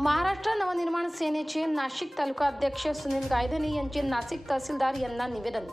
महाराष्ट्र नवनिर्माण सेनेचे नाशिक तालुका अध्यक्ष सुनील गायधनी यांचे नाशिक तहसीलदार यांना निवेदन.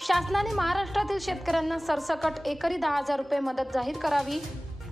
शासनाने महाराष्ट्रातील शेतकऱ्यांना सरसकट एकरी दहा हजार रुपये मदत जाहीर करावी.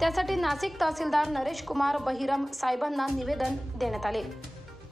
त्यासाठी नाशिक तहसीलदार नरेश कुमार बहिरम साहेबांना निवेदन देण्यात आले.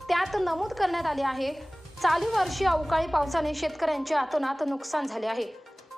त्यात नमूद करण्यात आले आहे चालू वर्षी अवकाळी पावसाने शेतकऱ्यांचे अतोनात नुकसान झाले आहे.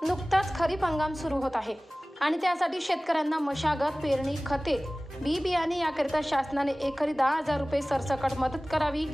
नुकताच खरीप हंगाम सुरू होत आहे. आणि त्यासाठी शेतकऱ्यांना मशागत पेरणी खते बी बियाणे याकरिता शासनाने एकरी दहा हजार रुपये सरसकट मदत करावी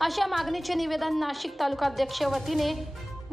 अशा मागणीचे निवेदन नाशिक तालुकाध्यक्ष वतीने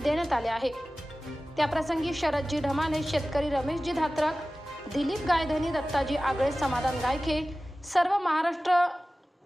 देण्यात आले आहे. त्याप्रसंगी शरदजी ढमाले शेतकरी रमेशजी धात्रक दिलीप गायधनी दत्ताजी आगळे समाधान गायखे सर्व महाराष्ट्र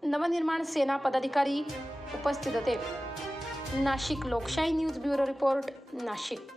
नवनिर्माण सेना पदाधिकारी उपस्थित होते. नाशिक लोकशाही न्यूज ब्युरो रिपोर्ट नाशिक.